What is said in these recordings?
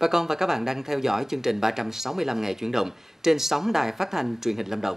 Bà con và các bạn đang theo dõi chương trình 365 ngày chuyển động trên sóng đài phát thanh truyền hình Lâm Đồng.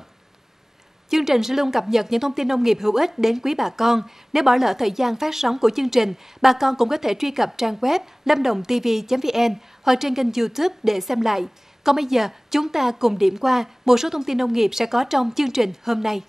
Chương trình sẽ luôn cập nhật những thông tin nông nghiệp hữu ích đến quý bà con. Nếu bỏ lỡ thời gian phát sóng của chương trình, bà con cũng có thể truy cập trang web lâm-đồng-tv.vn hoặc trên kênh YouTube để xem lại. Còn bây giờ, chúng ta cùng điểm qua một số thông tin nông nghiệp sẽ có trong chương trình hôm nay.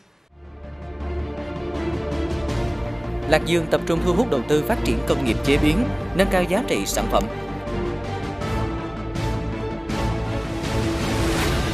Lạc Dương tập trung thu hút đầu tư phát triển công nghiệp chế biến, nâng cao giá trị sản phẩm.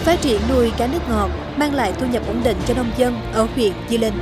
Phát triển nuôi cá nước ngọt mang lại thu nhập ổn định cho nông dân ở huyện Di Linh.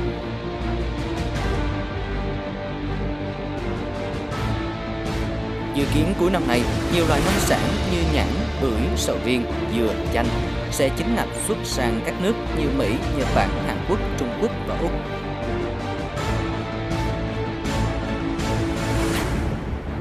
Dự kiến cuối năm nay, nhiều loại nông sản như nhãn, bưởi, sầu riêng, dừa, chanh sẽ chính ngạch xuất sang các nước như Mỹ, Nhật Bản, Hàn Quốc, Trung Quốc và Úc.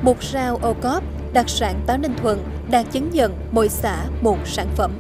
Mục rau ô cóp, đặc sản táo Ninh Thuận, đạt chứng nhận mỗi xã một sản phẩm.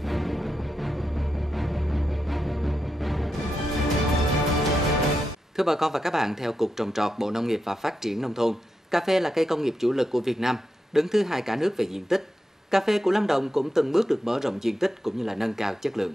Thưa bà con và các bạn, theo Cục Trồng trọt Bộ Nông nghiệp và Phát triển Nông thôn, cà phê là cây công nghiệp chủ lực của Việt Nam, đứng thứ hai cả nước về diện tích. Cà phê của Lâm Đồng cũng từng bước được mở rộng diện tích cũng như là nâng cao chất lượng.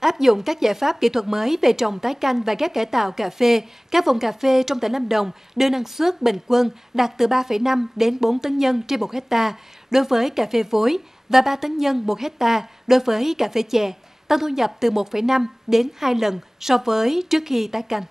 Áp dụng các giải pháp kỹ thuật mới về trồng tái canh và ghép cải tạo cà phê, các vùng cà phê trong tỉnh Lâm Đồng đưa năng suất bình quân đạt từ 3,5 đến 4 tấn nhân trên 1 hecta đối với cà phê vối và 3 tấn nhân 1 hecta đối với cà phê chè, tăng thu nhập từ 1,5 đến 2 lần so với trước khi tái canh.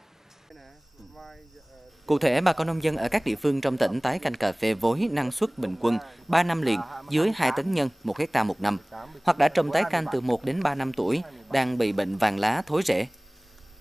Cụ thể, bà con nông dân ở các địa phương trong tỉnh tái canh cà phê vối năng suất bình quân 3 năm liền dưới 2 tấn nhân 1 hecta một năm, hoặc đã trồng tái canh từ 1 đến 3 năm tuổi, đang bị bệnh vàng lá thối rễ.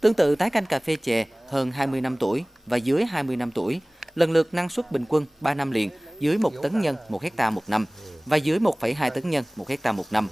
Tương tự tái canh cà phê chè hơn 20 năm tuổi và dưới 20 năm tuổi, lần lượt năng suất bình quân 3 năm liền dưới 1 tấn nhân 1 hecta một năm và dưới 1,2 tấn nhân 1 hecta một năm.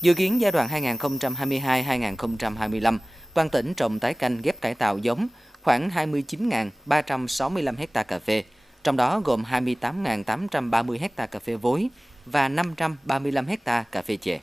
Dự kiến giai đoạn 2022-2025, toàn tỉnh trồng tái canh ghép cải tạo giống khoảng 29.365 hecta cà phê, trong đó gồm 28.830 hecta cà phê vối và 535 hecta cà phê chè.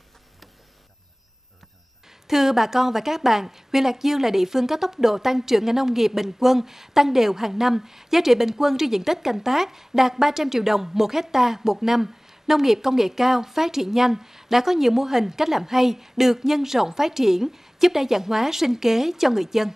Thưa bà con và các bạn, huyện Lạc Dương là địa phương có tốc độ tăng trưởng ngành nông nghiệp bình quân tăng đều hàng năm. Giá trị bình quân trên diện tích canh tác đạt 300 triệu đồng một hecta một năm. Nông nghiệp công nghệ cao phát triển nhanh, đã có nhiều mô hình cách làm hay được nhân rộng phát triển, giúp đa dạng hóa sinh kế cho người dân.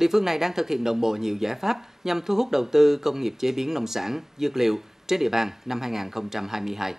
Địa phương này đang thực hiện đồng bộ nhiều giải pháp nhằm thu hút đầu tư công nghiệp chế biến nông sản, dược liệu trên địa bàn năm 2022.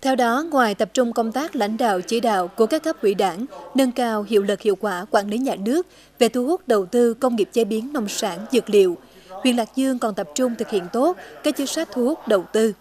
Theo đó, ngoài tập trung công tác lãnh đạo chỉ đạo của các cấp ủy đảng, nâng cao hiệu lực hiệu quả quản lý nhà nước về thu hút đầu tư công nghiệp chế biến nông sản dược liệu, huyện Lạc Dương còn tập trung thực hiện tốt các chính sách thu hút đầu tư.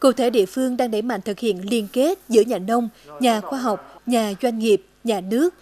Cụ thể địa phương đang đẩy mạnh thực hiện liên kết giữa nhà nông, nhà khoa học, nhà doanh nghiệp, nhà nước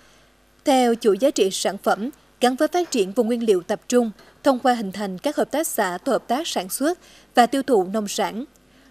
theo chuỗi giá trị sản phẩm gắn với phát triển vùng nguyên liệu tập trung thông qua hình thành các hợp tác xã tổ hợp tác sản xuất và tiêu thụ nông sản,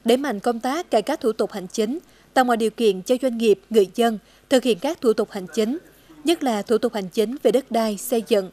đẩy mạnh công tác cải cách thủ tục hành chính, tạo mọi điều kiện cho doanh nghiệp, người dân thực hiện các thủ tục hành chính, nhất là thủ tục hành chính về đất đai, xây dựng.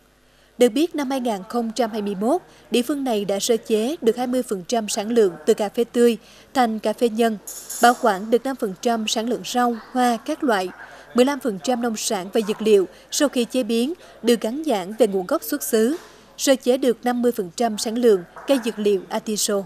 Được biết, năm 2021, địa phương này đã sơ chế được 20% sản lượng từ cà phê tươi thành cà phê nhân, bảo quản được 5% sản lượng rau, hoa các loại, 15% nông sản và dược liệu sau khi chế biến được gắn nhãn về nguồn gốc xuất xứ, sơ chế được 50% sản lượng cây dược liệu Atiso.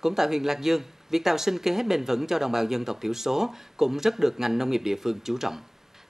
Cũng tại huyện Lạc Dương, việc tạo sinh kế bền vững cho đồng bào dân tộc thiểu số cũng rất được ngành nông nghiệp địa phương chú trọng.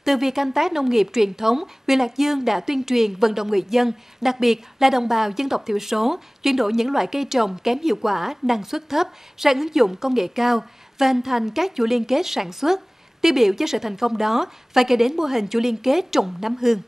Từ việc canh tác nông nghiệp truyền thống, huyện Lạc Dương đã tuyên truyền vận động người dân, đặc biệt là đồng bào dân tộc thiểu số, chuyển đổi những loại cây trồng kém hiệu quả, năng suất thấp sang ứng dụng công nghệ cao và hình thành các chuỗi liên kết sản xuất, Tiêu biểu cho sự thành công đó phải kể đến mô hình chuỗi liên kết trồng nấm hương.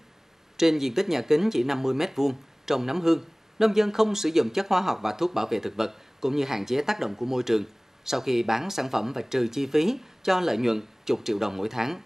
Trên diện tích nhà kính chỉ 50 m2 trồng nấm hương, nông dân không sử dụng chất hóa học và thuốc bảo vệ thực vật cũng như hạn chế tác động của môi trường. Sau khi bán sản phẩm và trừ chi phí cho lợi nhuận chục triệu đồng mỗi tháng.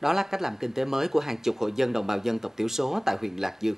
Đó là cách làm kinh tế mới của hàng chục hộ dân đồng bào dân tộc thiểu số tại huyện Lạc Dương.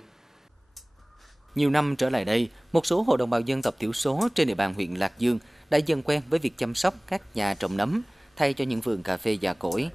Nhiều năm trở lại đây, một số hộ đồng bào dân tộc thiểu số trên địa bàn huyện Lạc Dương đã dần quen với việc chăm sóc các nhà trồng nấm, thay cho những vườn cà phê già cỗi.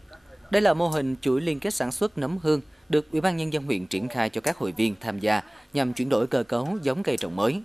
Đây là mô hình chuỗi liên kết sản xuất nấm hương được Ủy ban nhân dân huyện triển khai cho các hội viên tham gia nhằm chuyển đổi cơ cấu giống cây trồng mới.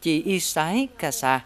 Chị Isai Kasa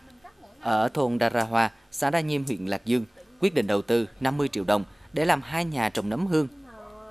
ở thôn Đà Ra Hoa, xã Đa Nhiêm, huyện Lạc Dương quyết định đầu tư 50 triệu đồng để làm hai nhà trồng nấm hương.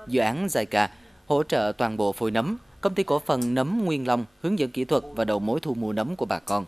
Dự án Zaica hỗ trợ toàn bộ phôi nấm, công ty cổ phần nấm Nguyên Long hướng dẫn kỹ thuật và đầu mối thu mua nấm của bà con.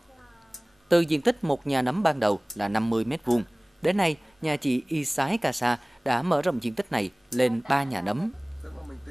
Từ diện tích một nhà nấm ban đầu là 50 mét vuông, đến nay nhà chị Y Sái Casa đã mở rộng diện tích này lên 3 nhà nấm.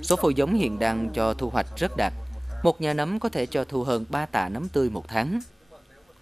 Số phôi giống hiện đang cho thu hoạch rất đạt. Một nhà nấm có thể cho thu hơn 3 tạ nấm tươi một tháng.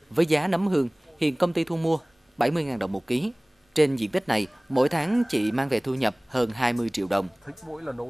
Với giá nấm hương, hiện công ty thu mua 70.000 đồng một ký. Trên diện tích này, mỗi tháng chị mang về thu nhập hơn 20 triệu đồng.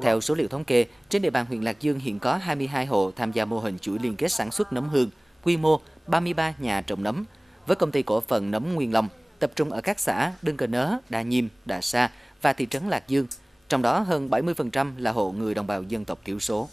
Theo số liệu thống kê, trên địa bàn huyện Lạc Dương hiện có 22 hộ tham gia mô hình chuỗi liên kết sản xuất nấm hương, quy mô 33 nhà trồng nấm, với công ty cổ phần nấm Nguyên Long, tập trung ở các xã Đưng Cờ Nớ, Đà Nhiêm, Đà Sa và thị trấn Lạc Dương, trong đó hơn 70% là hộ người đồng bào dân tộc thiểu số.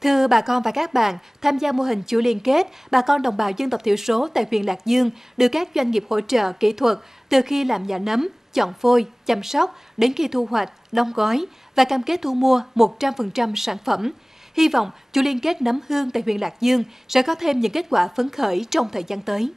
Thưa bà con và các bạn, tham gia mô hình chuỗi liên kết, bà con đồng bào dân tộc thiểu số tại huyện Lạc Dương được các doanh nghiệp hỗ trợ kỹ thuật từ khi làm nhà nấm, chọn phôi, chăm sóc đến khi thu hoạch, đóng gói và cam kết thu mua 100% sản phẩm. Hy vọng chuỗi liên kết nấm hương tại huyện Lạc Dương sẽ có thêm những kết quả phấn khởi trong thời gian tới.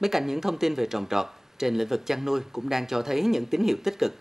Bên cạnh những thông tin về trồng trọt, trên lĩnh vực chăn nuôi cũng đang cho thấy những tín hiệu tích cực.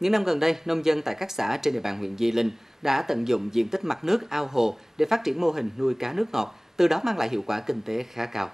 Những năm gần đây, nông dân tại các xã trên địa bàn huyện Di Linh đã tận dụng diện tích mặt nước ao hồ để phát triển mô hình nuôi cá nước ngọt, từ đó mang lại hiệu quả kinh tế khá cao.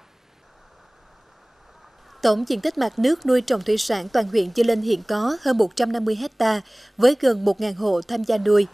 Tổng diện tích mặt nước nuôi trồng thủy sản toàn huyện Di Linh hiện có hơn 150 hecta với gần 1.000 hộ tham gia nuôi.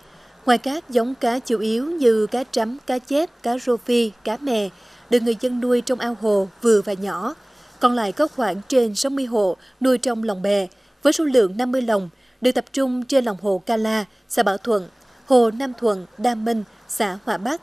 Ngoài các giống cá chủ yếu như cá trắm, cá chép, cá rô phi, cá mè được người dân nuôi trong ao hồ vừa và nhỏ. Còn lại có khoảng trên 60 hộ nuôi trong lòng bè với số lượng 50 lồng được tập trung trên lòng hồ Cala, xã Bảo Thuận, hồ Nam Thuận, Đam Minh, xã Hòa Bắc.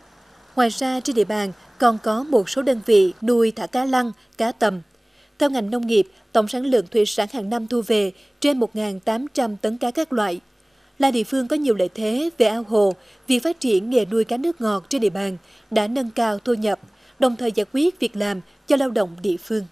Ngoài ra trên địa bàn còn có một số đơn vị nuôi thả cá lăng, cá tầm. Theo ngành nông nghiệp, tổng sản lượng thủy sản hàng năm thu về trên 1.800 tấn cá các loại. Là địa phương có nhiều lợi thế về ao hồ, việc phát triển nghề nuôi cá nước ngọt trên địa bàn đã nâng cao thu nhập, đồng thời giải quyết việc làm cho lao động địa phương.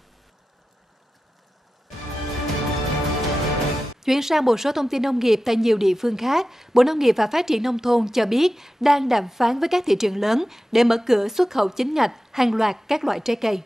Chuyển sang một số thông tin nông nghiệp tại nhiều địa phương khác, Bộ Nông nghiệp và Phát triển Nông thôn cho biết đang đàm phán với các thị trường lớn để mở cửa xuất khẩu chính ngạch hàng loạt các loại trái cây.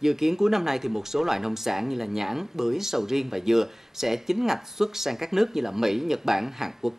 Dự kiến cuối năm nay thì một số loại nông sản như là nhãn, bưởi, sầu riêng và dừa sẽ chính ngạch xuất sang các nước như là Mỹ, Nhật Bản, Hàn Quốc.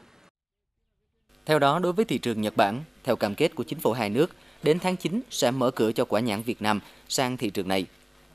Theo đó, đối với thị trường Nhật Bản, theo cam kết của chính phủ hai nước, đến tháng 9 sẽ mở cửa cho quả nhãn Việt Nam sang thị trường này.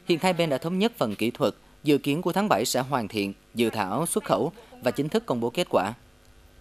Hiện hai bên đã thống nhất phần kỹ thuật, dự kiến cuối tháng 7 sẽ hoàn thiện dự thảo xuất khẩu và chính thức công bố kết quả.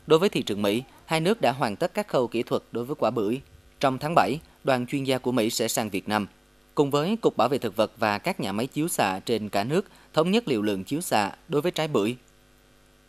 Đối với thị trường Mỹ, hai nước đã hoàn tất các khâu kỹ thuật đối với quả bưởi. Trong tháng 7, đoàn chuyên gia của Mỹ sẽ sang Việt Nam. Cùng với Cục Bảo vệ Thực vật và các nhà máy chiếu xạ trên cả nước thống nhất liều lượng chiếu xạ đối với trái bưởi.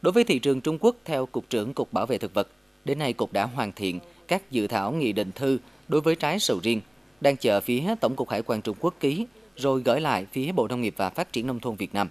Đối với thị trường Trung Quốc, theo Cục trưởng Cục Bảo vệ Thực vật, đến nay Cục đã hoàn thiện các dự thảo nghị định thư đối với trái sầu riêng, đang chờ phía Tổng cục Hải quan Trung Quốc ký rồi gửi lại phía Bộ Nông nghiệp và Phát triển Nông thôn Việt Nam.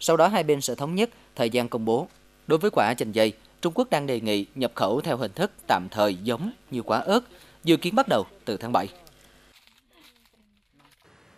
Sau đó hai bên sẽ thống nhất thời gian công bố. Đối với quả chanh dây, Trung Quốc đang đề nghị nhập khẩu theo hình thức tạm thời giống như quả ớt, dự kiến bắt đầu từ tháng 7.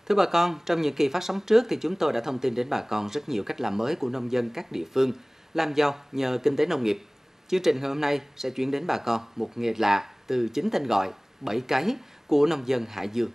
Thưa bà con, trong những kỳ phát sóng trước thì chúng tôi đã thông tin đến bà con rất nhiều cách làm mới của nông dân các địa phương làm giàu nhờ kinh tế nông nghiệp. Chương trình hôm nay sẽ chuyển đến bà con một nghề lạ từ chính tên gọi bẫy cấy của nông dân Hải Dương.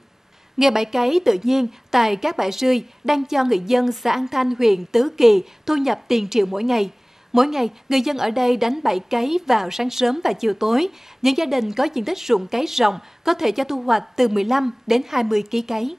Nghề bãi cấy tự nhiên tại các bãi rươi đang cho người dân xã An Thanh, huyện Tứ Kỳ thu nhập tiền triệu mỗi ngày. Mỗi ngày, người dân ở đây đánh bẫy cấy vào sáng sớm và chiều tối. Những gia đình có diện tích ruộng cấy rộng có thể cho thu hoạch từ 15 đến 20 kg cấy.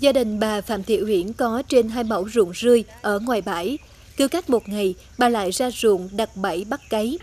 Gia đình bà Phạm Thị Uyển có trên hai mẫu ruộng rươi ở ngoài bãi. Cứ cách một ngày, bà lại ra ruộng đặt bẫy bắt cấy.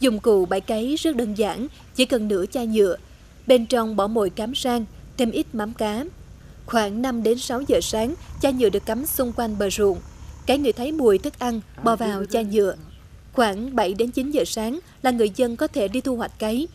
Dụng cụ bẫy cấy rất đơn giản, chỉ cần nửa chai nhựa, Bên trong bỏ mồi cám sang, thêm ít mắm cá. Khoảng 5 đến 6 giờ sáng, chai nhựa được cắm xung quanh bờ ruộng. Cái người thấy mùi thức ăn bò vào chai nhựa. Khoảng 7 đến 9 giờ sáng là người dân có thể đi thu hoạch cấy.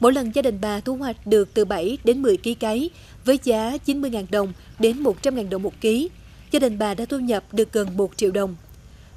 Mỗi lần gia đình bà thu hoạch được từ 7 đến 10 kg cấy với giá 90.000 đồng đến 100.000 đồng một ký. Gia đình bà đã thu nhập được gần 1 triệu đồng.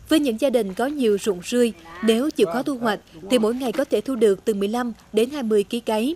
Với những gia đình có nhiều ruộng rươi, nếu chịu khó thu hoạch thì mỗi ngày có thể thu được từ 15 đến 20 kg cấy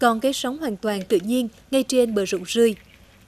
còn cây sống hoàn toàn tự nhiên ngay trên bờ ruộng rươi.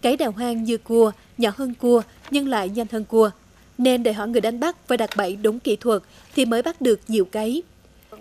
Cái đào hoang như cua, nhỏ hơn cua nhưng lại nhanh hơn cua. Nên để hỏi người đánh bắt phải đặt bẫy đúng kỹ thuật thì mới bắt được nhiều cấy.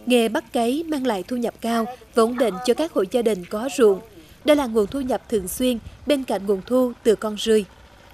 Nghề bắt cấy mang lại thu nhập cao và ổn định cho các hộ gia đình có ruộng. Đây là nguồn thu nhập thường xuyên bên cạnh nguồn thu từ con rươi.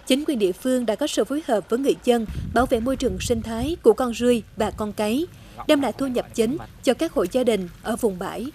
Chính quyền địa phương đã có sự phối hợp với người dân bảo vệ môi trường sinh thái của con rươi và con cấy, đem lại thu nhập chính cho các hộ gia đình ở vùng bãi.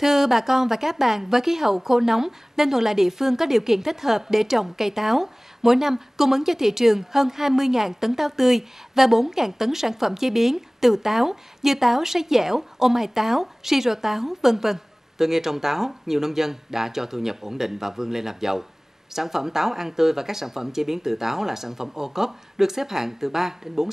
Thưa bà con và các bạn, với khí hậu khô nóng, Ninh Thuận là địa phương có điều kiện thích hợp để trồng cây táo. Mỗi năm cung ứng cho thị trường hơn 20.000 tấn táo tươi và 4.000 tấn sản phẩm chế biến từ táo như táo sấy dẻo, ô mai táo, siro táo, vân vân. Từ nghề trồng táo, nhiều nông dân đã cho thu nhập ổn định và vươn lên làm giàu. Sản phẩm táo ăn tươi và các sản phẩm chế biến từ táo là sản phẩm ô cốp được xếp hạng từ 3 đến 4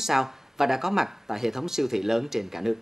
sao và đã có mặt tại hệ thống siêu thị lớn trên cả nước.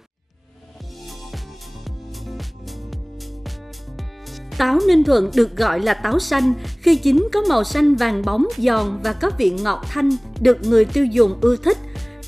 Táo Ninh Thuận được gọi là táo xanh khi chín có màu xanh vàng bóng giòn và có vị ngọt thanh được người tiêu dùng ưa thích.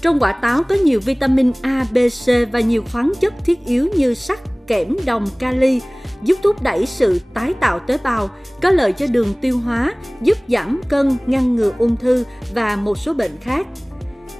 Trong quả táo có nhiều vitamin A, B, C và nhiều khoáng chất thiết yếu như sắt, kẽm, đồng, kali, giúp thúc đẩy sự tái tạo tế bào, có lợi cho đường tiêu hóa, giúp giảm cân, ngăn ngừa ung thư và một số bệnh khác.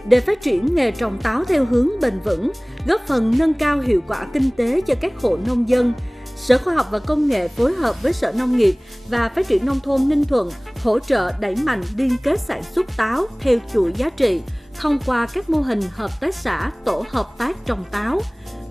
Để phát triển nghề trồng táo theo hướng bền vững, góp phần nâng cao hiệu quả kinh tế cho các hộ nông dân, Sở Khoa học và Công nghệ phối hợp với Sở Nông nghiệp và Phát triển Nông thôn Ninh Thuận hỗ trợ đẩy mạnh liên kết sản xuất táo theo chuỗi giá trị thông qua các mô hình hợp tác xã, tổ hợp tác trồng táo,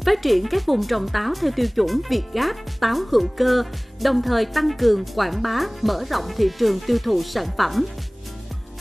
phát triển các vùng trồng táo theo tiêu chuẩn Việt Gáp, táo hữu cơ, đồng thời tăng cường quảng bá, mở rộng thị trường tiêu thụ sản phẩm.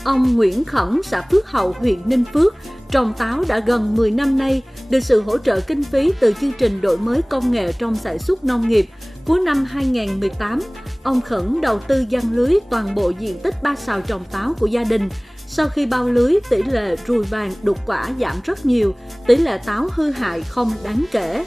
Ông Nguyễn Khẩn, xã Phước Hậu, huyện Ninh Phước, trồng táo đã gần 10 năm nay, được sự hỗ trợ kinh phí từ chương trình đổi mới công nghệ trong sản xuất nông nghiệp. Cuối năm 2018, ông Khẩn đầu tư gian lưới toàn bộ diện tích ba sào trồng táo của gia đình. Sau khi bao lưới, tỷ lệ ruồi vàng đục quả giảm rất nhiều, tỷ lệ táo hư hại không đáng kể.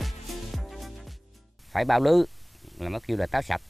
Phải bao lưới là nó kêu là táo sạch.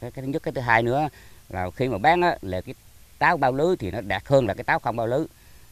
Cái, cái thứ nhất, cái thứ hai nữa là khi mà bán á, là cái táo bao lưới thì nó đạt hơn là cái táo không bao lưới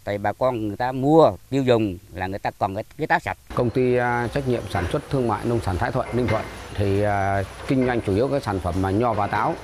tại bà con người ta mua tiêu dùng là người ta còn cái, cái táo sạch. Công ty uh, trách nhiệm sản xuất thương mại nông sản Thái Thuận Ninh Thuận thì uh, kinh doanh chủ yếu các sản phẩm mà nho và táo,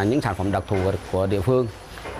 uh, những sản phẩm đặc thù của địa phương.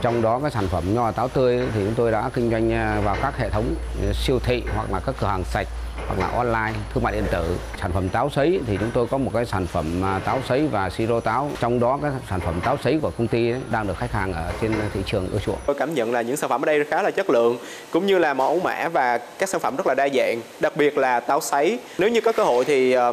Trong đó các sản phẩm nho táo tươi thì chúng tôi đã kinh doanh vào các hệ thống siêu thị hoặc là các cửa hàng sạch hoặc là online thương mại điện tử. Sản phẩm táo sấy thì chúng tôi có một cái sản phẩm à, táo sấy và siro táo. Trong đó các sản phẩm táo sấy của công ty đang được khách hàng ở trên thị trường ưa chuộng. Tôi cảm nhận là những sản phẩm ở đây khá là chất lượng cũng như là mẫu mã và các sản phẩm rất là đa dạng đặc biệt là táo sấy nếu như có cơ hội thì ờ,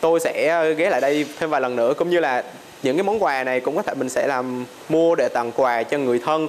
tôi sẽ ghé lại đây thêm vài lần nữa cũng như là những cái món quà này cũng có thể mình sẽ làm mua để tặng quà cho người thân.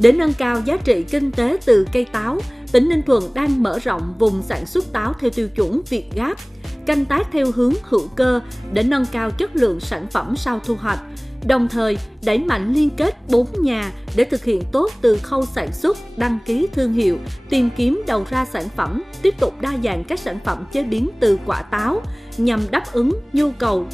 Để nâng cao giá trị kinh tế từ cây táo, tỉnh Ninh Thuận đang mở rộng vùng sản xuất táo theo tiêu chuẩn Việt Gáp, canh tác theo hướng hữu cơ để nâng cao chất lượng sản phẩm sau thu hoạch, đồng thời đẩy mạnh liên kết bốn nhà để thực hiện tốt từ khâu sản xuất, đăng ký thương hiệu, tìm kiếm đầu ra sản phẩm, tiếp tục đa dạng các sản phẩm chế biến từ quả táo nhằm đáp ứng nhu cầu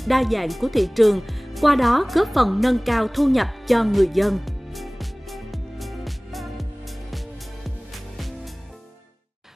đa dạng của thị trường, qua đó góp phần nâng cao thu nhập cho người dân.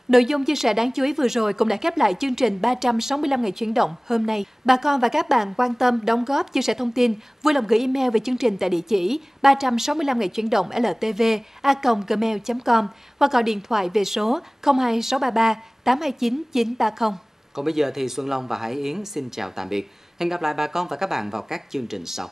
Nội dung chia sẻ đáng chú ý vừa rồi cũng đã khép lại chương trình 365 ngày chuyển động hôm nay. Bà con và các bạn quan tâm, đóng góp, chia sẻ thông tin, vui lòng gửi email về chương trình tại địa chỉ 365 ngày chuyển động ltv a gmail.com hoặc gọi điện thoại về số 02633 829 930. Còn bây giờ thì Xuân Long và Hải Yến xin chào tạm biệt. Hẹn gặp lại bà con và các bạn vào các chương trình sau.